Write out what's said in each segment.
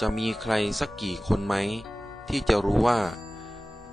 จะมีใครสักกี่คนไหม ที่จะรู้ว่า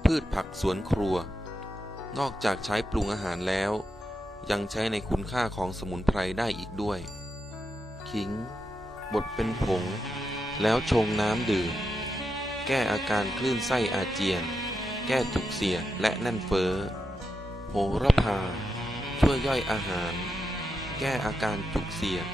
พืชผักสวนครัว นอกจากใช้ปรุงอาหารแล้ว ยังใช้ในคุณค่าของสมุนไพรได้อีกด้วย ขิง บดเป็นผง แล้วชงน้ำดื่ม แก้อาการคลื่นไส้อาเจียน แก้จุกเสียดและแน่นเฟ้อโหระพา ช่วยย่อยอาหาร แก้อาการจุกเสียด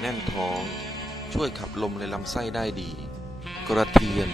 แน่นท้อง ช่วยขับลมในลำไส้ได้ดี กระเทียม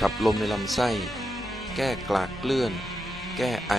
ขับลมในลำไส้ แก้กลากเลื่อน แก้ไอ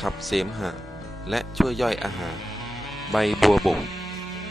ขับเสมหะ และช่วยย่อยอาหาร ใบบัวบก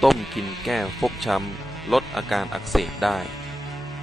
ต้มกินแก้ฟกช้ำ ลดอาการอักเสบได้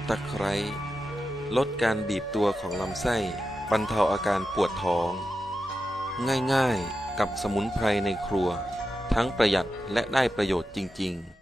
ตะไคร้ ลดการบีบตัวของลำไส้ บรรเทาอาการปวดท้อง ง่ายๆ กับสมุนไพรในครัว ทั้งประหยัดและได้ประโยชน์จริง ๆ